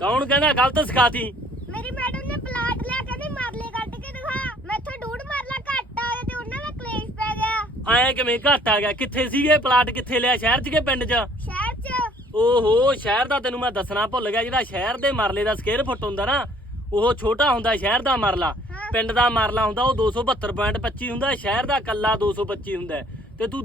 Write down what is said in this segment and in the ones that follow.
ਕੌਣ ਕਹਿੰਦਾ ਗਲਤ ਸਿਖਾਤੀ? ਮੇਰੀ ਮੈਡਮ ਨੇ ਪਲਾਟ ਲਿਆ ਕਹਿੰਦੀ ਮਰਲੇ ਕੱਢ ਕੇ ਦਿਖਾ। ਮੈਥੋਂ ਡੂਢ ਮਰਲਾ ਘੱਟ ਆ ਗਿਆ ਤੇ ਉਹਨਾਂ ਦਾ ਕਲੇਸ਼ ਪੈ ਗਿਆ। ਐ ਕਿਵੇਂ ਘੱਟ ਆ ਗਿਆ? ਕਿੱਥੇ ਸੀਗੇ? ਪਲਾਟ ਕਿੱਥੇ ਲਿਆ? ਸ਼ਹਿਰ 'ਚ ਕਿ ਪਿੰਡ 'ਚ? ਸ਼ਹਿਰ 'ਚ। ਓਹੋ ਸ਼ਹਿਰ ਦਾ ਤੈਨੂੰ ਮੈਂ ਦੱਸਣਾ ਭੁੱਲ ਗਿਆ। ਜਿਹੜਾ ਸ਼ਹਿਰ ਦੇ ਮਰਲੇ ਦਾ ਸਕੁਅਰ ਫੁੱਟ ਹੁੰਦਾ ਨਾ ਉਹ ਛੋਟਾ ਹੁੰਦਾ ਸ਼ਹਿਰ ਦਾ ਮਰਲਾ। ਪਿੰਡ ਦਾ ਮਰਲਾ ਹੁੰਦਾ ਉਹ 272.25 ਹੁੰਦਾ। ਸ਼ਹਿਰ ਦਾ ਕੱਲਾ 225 ਹੁੰਦਾ। ਤੇ ਤੂੰ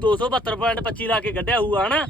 272.25 ਲਾ ਕੇ ਕੱਢਿਆ ਹੋਊਗਾ ਹਨਾ?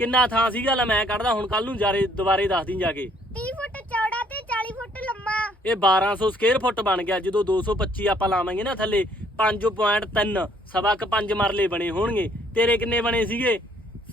ਕਿੰਨਾ ਥਾਂ ਸੀਗਾ ਲੈ ਮੈਂ ਕੱਢਦਾ ਹੁਣ ਕੱਲ ਨੂੰ ਜਾਰੇ ਦੁਬਾਰੇ ਦੱਸ ਦੀ ਜਾ ਕੇ। 30 ਫੁੱਟ ਚੌੜਾ ਤੇ 40 ਫੁੱਟ ਲੰਮਾ। ਇਹ 1200 ਸਕੁਅਰ ਫੁੱਟ ਬਣ ਗਿਆ ਜਦੋਂ 225 ਆਪਾਂ ਲਾਵਾਂਗੇ ਨਾ ਥੱਲੇ 5.3 ਸਵਾ ਕ 5 ਮਰਲੇ ਬਣੇ ਹੋਣਗੇ। ਤੇਰੇ ਕਿੰਨੇ ਬਣੇ ਸੀਗੇ?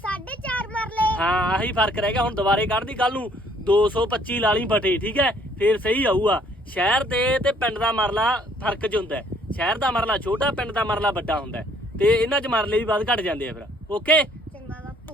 4.5 ਮਰਲੇ। ਹਾਂ ਆਹੀ ਫ਼ਰਕ ਰਹਿ ਗਿਆ ਹੁਣ ਦੁਬਾਰੇ ਕੱਢਦੀ ਕੱਲ ਨੂੰ 225 ਲਾ ਲਈ ਬਟੇ ਠੀਕ ਹੈ? ਫੇਰ ਸਹੀ ਆਊਗਾ। ਸ਼ਹਿਰ ਦੇ ਤੇ ਪਿੰਡ ਦਾ ਮਰਲਾ ਫ਼ਰਕ ਚ ਹੁੰਦਾ। ਸ਼ਹਿਰ ਦਾ ਮਰਲਾ ਛੋਟਾ ਪਿੰਡ ਦਾ ਮਰਲਾ ਵੱਡਾ ਹੁੰਦਾ। ਤੇ ਇਹਨਾਂ ਚ ਮਰਲੇ ਵੀ ਵੱਧ ਘਟ ਜਾਂਦੇ ਆ ਫਿਰ। ਓਕੇ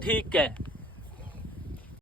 ਠੀਕ ਹੈ।